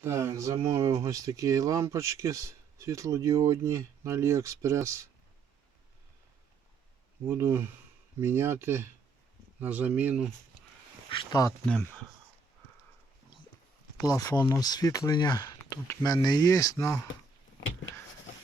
Так, замовив ось такі лампочки світлодіодні на AliExpress. Буду міняти на заміну штатним плафон освітлення. Тут в мене є, але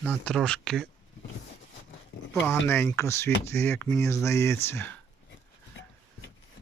на трошки поганенько світить, як мені здається.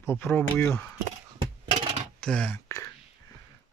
Попробую. Так.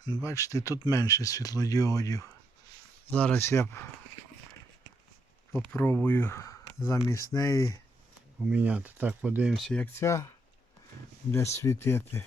Бачите, тут менше світлодіодів. Зараз я попробую замість неї поміняти. Так, подивимося, як ця буде світити.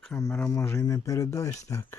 Камера може і не передасть так.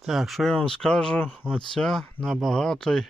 Так, що я вам скажу, оця набагато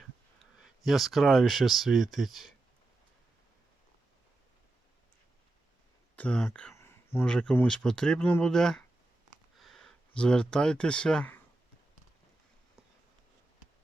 яскравіше світить. Так, може комусь потрібно буде. Звертайтеся.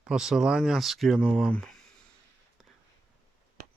Посилання скину вам.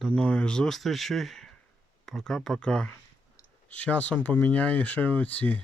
До нових зустрічей. Пока-пока. З часом поміняю ще оці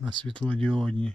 на світлодіодні.